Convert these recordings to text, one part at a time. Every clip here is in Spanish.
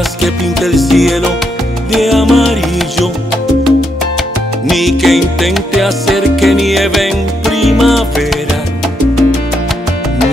pidas que pinte el cielo de amarillo, ni que intente hacer que nieve en primavera.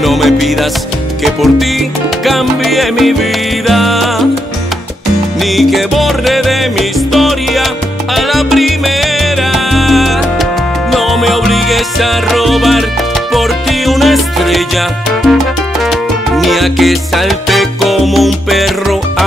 No me pidas que por ti cambie mi vida, ni que borre de mi historia a la primera. No me obligues a robar por ti una estrella, ni a que salte como un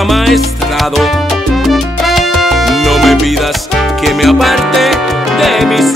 amaestrado. No me pidas que me aparte de mis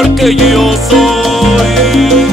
Porque yo soy.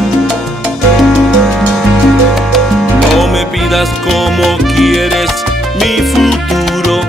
No me pidas como quieres mi futuro.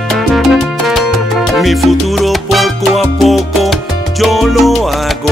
Mi futuro poco a poco yo lo hago.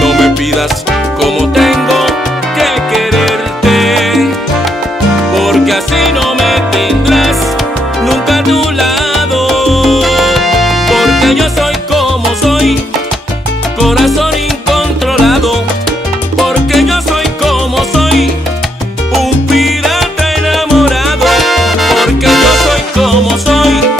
No me pidas como tengo que quererte. Porque así no me tendrás nunca a tu.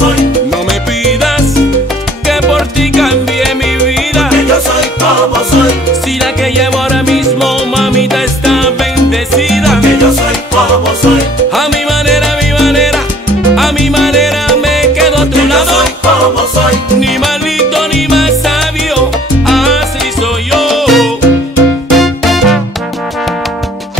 Soy, No me pidas que por ti cambie mi vida. que yo soy como soy, Si la que llevo ahora mismo, mamita, está bendecida. que yo soy como soy, A mi manera, a mi manera, a mi manera me quedo a tu que yo lado. soy como soy, Ni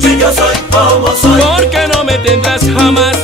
Porque no me tendrás jamás.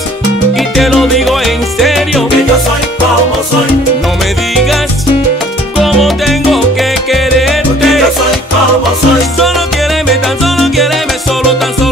Y te lo digo en serio. Yo soy como soy. No me digas cómo tengo que quererte. Soy como soy. Solo quiéreme, tan solo quiéreme, solo tan solo.